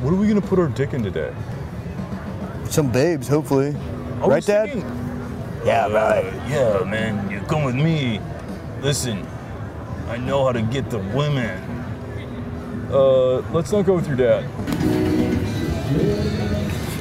What are we gonna put our dick in today? Some babes, hopefully. I right, Dad? thinking- Yeah, Uh, yeah, man, you come with me. Listen, I know how to get the women. Uh, let's not go with your dad.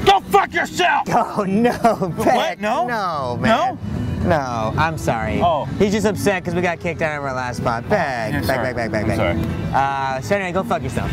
Go fuck yourself! Oh no, Peck. No? No, man. No, No, I'm sorry. Oh. He's just upset because we got kicked out of our last spot. Back, Yeah, back, sorry. back, back, back, I'm. Uh, so anyway, go fuck yourself.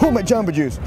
Oh, my Jamba Juice.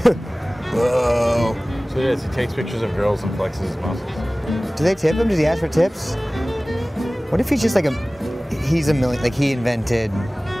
Whoa. So yes, he takes pictures of girls and flexes his muscles. Do they tip him? Does he ask for tips? What if he's just like a, he's a million, like he invented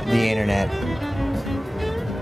the internet.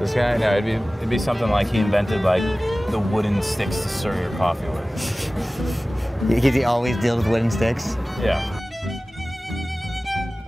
This guy, no, it'd be it'd be something like he invented like the wooden sticks to stir your coffee with. Because he always deals with wooden sticks. Yeah.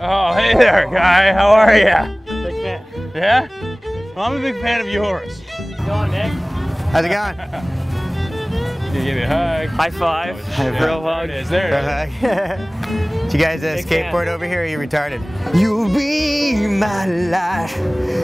Oh, hey there, guy. How are ya? Big fan. Yeah? Well, I'm a big fan of yours. Go on, Nick. How's it going? Can you give me a hug? High five. High five. Real There hug. it is. There it is. Do you guys uh, Big fan. skateboard over here? Or are you retarded? You'll be my light.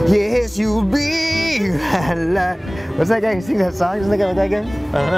Yes, you'll be my light. What's that guy who sings that song? Doesn't that guy look like him? I don't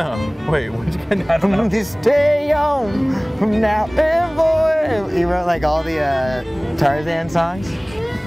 know. Wait, which guy? I don't know. To stay on from now and forever. He wrote like all the uh, Tarzan songs.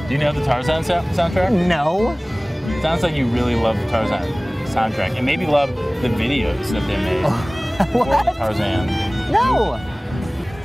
Do you know the Tarzan soundtrack? No. Sounds like you really love the Tarzan soundtrack and maybe love the videos that they made for What? Tarzan. No.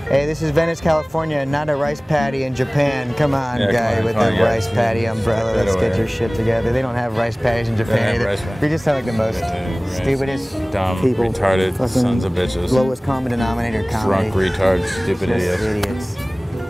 Hey, this is Venice, California, not a rice paddy in Japan. Come on, Yeah, come guy on, with come the on, yeah. rice paddy umbrella. Let's get your shit together. They don't have rice paddies in Japan have either. rice. We just sound like the most Right. stupidest Dumb, people. retarded Fucking sons of bitches. Lowest common denominator comedy. Drunk retards, stupid Just idiots. idiots.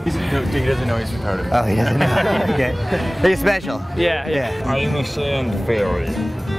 He's, he doesn't know he's retarded. Oh, he doesn't know. okay. Are you special? Yeah, yeah. Yeah. I'm a sand fairy.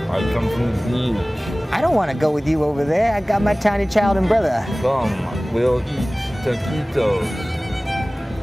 I come from the beach. I don't want to go with you over there. I got my tiny child and brother. Come, we'll eat taquitos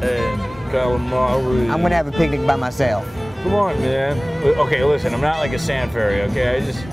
and calamari. I'm gonna have a picnic by myself. Come on, man. Okay, listen, I'm not like a sand fairy, okay? I just.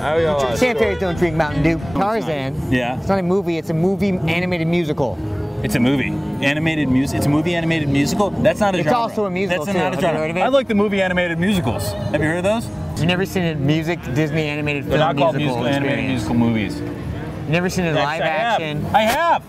I got a lot of Sand fairies don't drink Mountain Dew. Tarzan. Yeah. It's not a movie. It's a movie animated musical. It's a movie. Animated music. It's a movie animated musical. That's not a It's genre. also a musical, That's too. not a Have genre. heard of it? I like the movie animated musicals. Have you heard of those? You've never seen a music Disney animated They're film not called musical musical animated musical movies. You never seen a live I have. action? I have.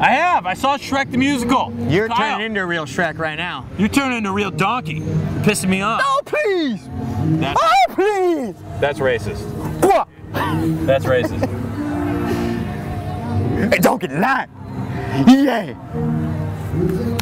I have. I saw Shrek the musical. You're Kyle, turning into a real Shrek right now. You're turning into a real donkey. You're pissing me off. Oh please! That's, Oh please! That's racist. What? That's racist. Hey, don't get lied. Yeah.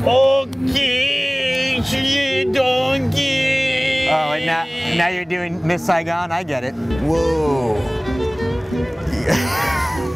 okay, shit, donkey. Oh, and now now you're doing Miss Saigon. I get it. Whoa.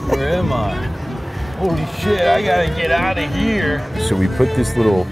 Where am I? Holy shit, I gotta get out of here. So we put this little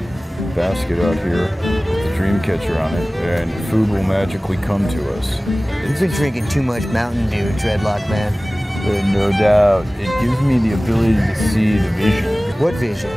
basket out here with the dream catcher on it, and food will magically come to us. You've been drinking too much Mountain Dew, Dreadlock Man. But no doubt, it gives me the ability to see the vision. What vision?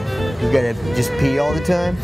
You gotta just pee all the time?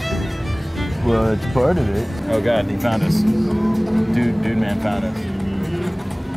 Well, it's part of it. Oh god, he found us. Dude, dude man found us.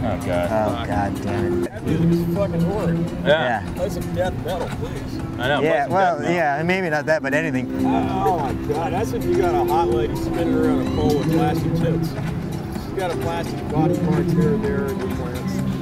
Oh god. Oh god damn it. fucking horrid. yeah. Play some death metal, please. I know. Yeah, well, yeah, maybe not that, but anything. Oh my god, that's if you got a hot lady spinning around a pole with plastic tits. She's got a plastic body parts here and there and implants.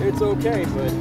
It's okay, but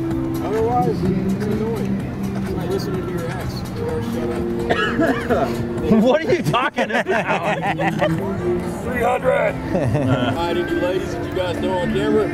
otherwise, it's annoying. It's like listening to your ex. You shut up. What are you talking about? 300! Hi, did you ladies that you guys know on camera?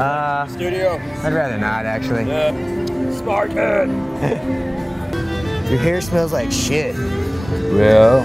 Uh, Studio. I'd rather not, actually. Uh, smart man. Your hair smells like shit. Well,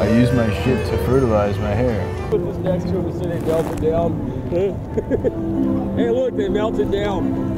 I use my shit to fertilize my hair. Put this next to him and say they melted down. hey, look, they melted down.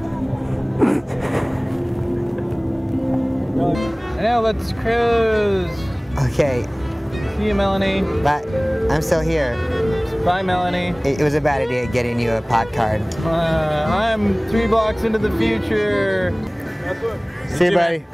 Now let's cruise. Okay, See you, Melanie. but I'm still here. Bye, Melanie. It, it was a bad idea getting you a pot card. Uh, I'm three blocks into the future. See you, buddy.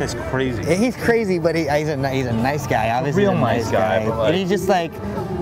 That's crazy. Yeah, he's crazy, but he, he's, a, he's a nice guy. Obviously, real he's a nice guy, but, like- and he just like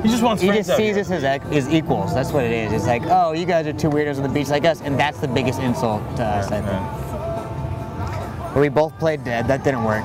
He just wants he just sees here. us as ec- as equals. That's what it is. It's like, oh, you guys are two weirdos on the beach like us, and that's the biggest insult to us. I think. But we both played dead. That didn't work.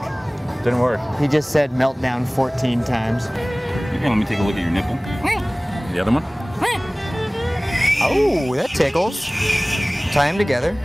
Didn't work. He just said meltdown 14 times. Here, let me take a look at your nipple. The other one? Oh, that tickles. Tie them together.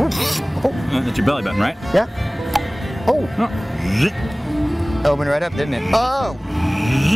Uh, That's your belly button, right? Yeah. Oh, Oh. opened right up, didn't it? Oh!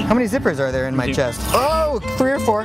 How many zippers are there in my Two. chest? Oh, three or four.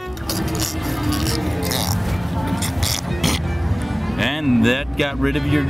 And that got rid of your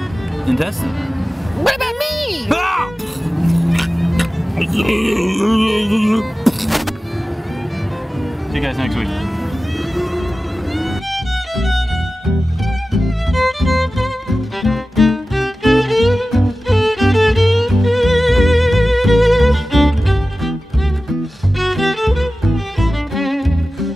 intestine. What about me? Ah! See you guys next week.